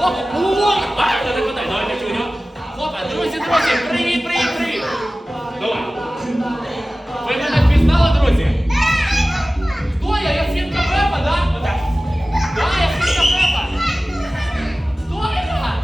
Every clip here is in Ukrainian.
О! А, не нападай, давай не чую. Хлопа, друзі, друзі, привіт, привіт, привіт. Давай. Ви мене впізнали, друзі? Хто я? Я свінка Пепа, да? Отак. Да, я свінка Пепа. Хто я?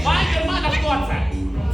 Спайдермен, а хто це?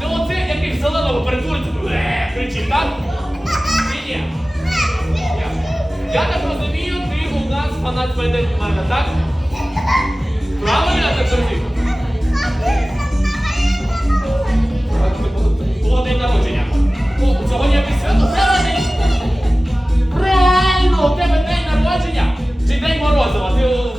Це оцей, який в зеленому «Е», кричить, так? Ні, ні. Я так розумію, ти у нас фанат Спайдермена, так? Правильно я так зрозумів?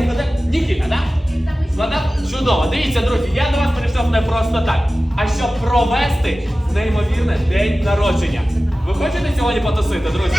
Називати день Нікіта, так? Згадав? Чудово. Дивіться, друзі, я до вас прийшов не просто так, а щоб провести неймовірне день народження. Ви хочете сьогодні потусити, друзі?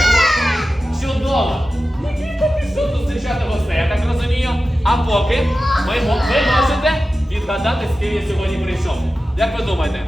Чудово! Нікіта пішов зустрічати гостей, я так розумію. А поки мо- ви можете відгадати, з ким я сьогодні прийшов. Як ви думаєте?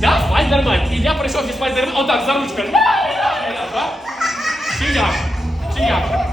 Я спайдермен. І я прийшов зі спайдермен. Отак, за ручкою. Чи як? Чи як?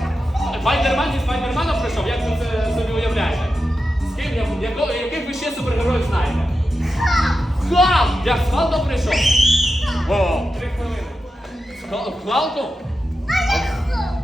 Спайдермен зі спайдерменом прийшов? Як ви це собі уявляєте? З ким я якого, яких ви ще супергероїв знаєте? Халк! Я з Халком прийшов. О, три хвилини. З Хал- Халком?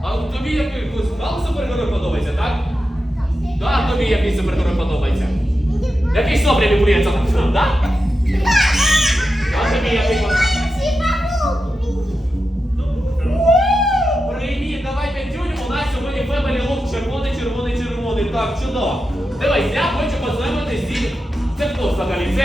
А тобі який Халк супергерой подобається, так? Так, тобі який супергерой подобається. Який собрі лікується там, так?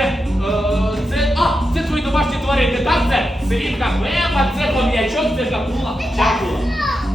Це, е, це, а, це твої домашні тварини, так? Це свідка Пепа, це хом'ячок, це капула. Чакула.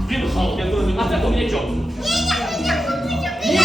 Він халк, я зрозумів. А це хом'ячок. Ні.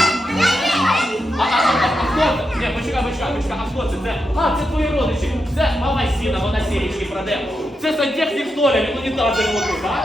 А, а, а, а хто це? Ні, почекай, почекай, почекай, а хто це? Це, а, це твої родичі. Це мама Сіна, вона сірічки краде. Це сантехнік Толя, він унітази ремонтує, так?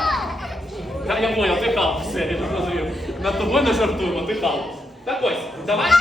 Я, я понял, ти хал, все, я так розумів. Над тобою не жартуємо, ти хал. Так ось, давай.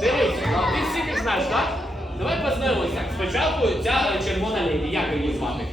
Дивись, а ти знаєш, так? Давай познайомимося. Спочатку ця е, червона леді, як її звати?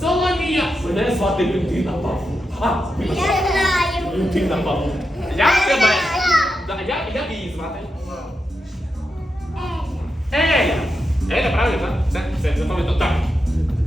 Соломія! Мене звати людина Павло. А, людина Павло. Як тебе? Як, як її звати? Еля! Еля, правильно, так? Це, це, запам'ятав. Так.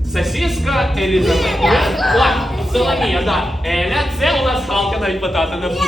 Сосиска Елізабет. Ой, Соломія, так. Еля, це у нас Халка, навіть питати не буду.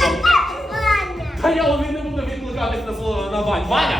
Та я один не буду відкликатись на слово на Вань. Ваня?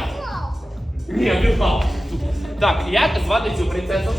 Ні, він Халк. Так, як звати цю принцесу?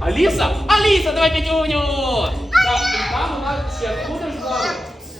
Аліса? Аліса, давай п'ятюню! Так, і там у нас ще ти будеш з нами?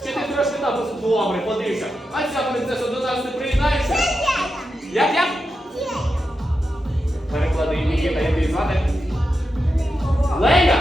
Чи ти трошки там добре, подивися. А ця принцеса до нас не приєднається? Як як? Переклади Нікіта, як її звати? Лея?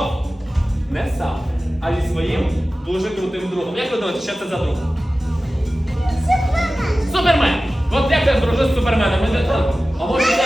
Прийшов не сам, а зі своїм дуже крутим другом. Як ви думаєте, що це за друг? Супермен! От як я дружу з суперменом? А може це...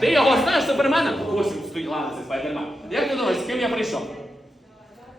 Ти його знаєш супермена? Ось він стоїть, ладно, це спайдермен. Як ти думаєш, з ким я прийшов?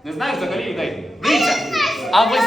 Не знаєш взагалі ідей? Дивіться, а ви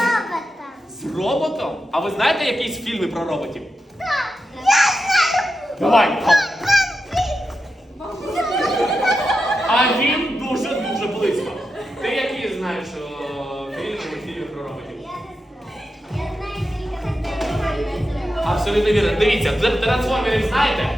з роботом? А ви знаєте якісь фільми про роботів? Так! Я знаю! Давай! Абсолютно вірно. Дивіться, це трансформерів знаєте?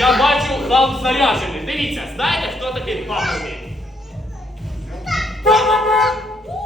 Я бачу Халк заряджений. Дивіться, знаєте, хто такий Бамблбі?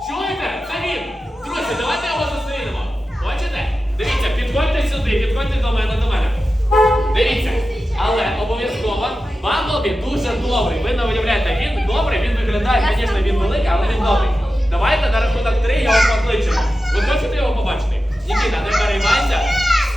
Чуєте? Це він! Друзі, давайте його зустрінемо. Хочете? Дивіться, підходьте сюди, підходьте до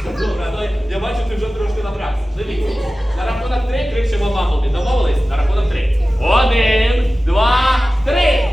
Добре, ну я бачу, ти вже трошки набрався. Дивіться. На рахунок три кричимо Бамблбі. Домовились? На рахунок три. Один, два, три.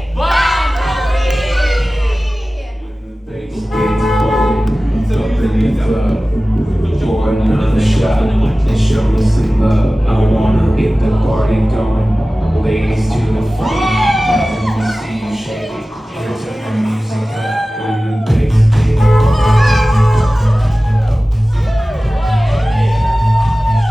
Love. I wanna get the party going. Ladies to the front. Let me see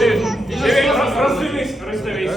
Диви, роздивись, роздивись.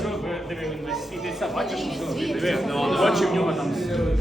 очі в нього там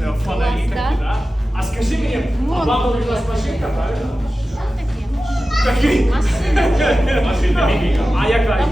е, фонарі такі, да? А скажи мені, а Бамблбі у нас машинка, правильно? Такий? Машина. А яка?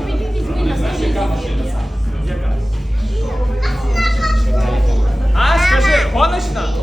Яка? А, скажи, гоночна?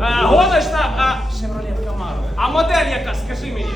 А, гоночна, а Chevrolet Camaro. А модель яка, скажи мені.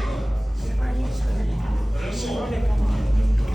Chevrolet Camaro. Скажи, громче, він час.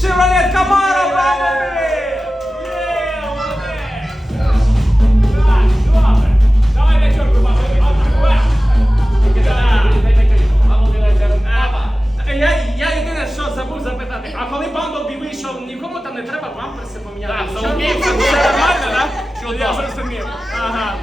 Chevrolet Camaro, браво! Є, молодець! Так, добре. Давай вечірку, бабу. Я, я єдине, що забув запитати, а коли Бамблбі вийшов, нікому там не треба памперси поміняти? Так, Що? все окей, все Все нормально, так? Я зрозумів. Ага.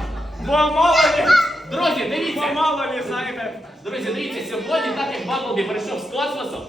Бо мало лі, Друзі, дивіться. мало лі, знаєте. Друзі, дивіться, сьогодні, так як Бамблбі перейшов з космосу,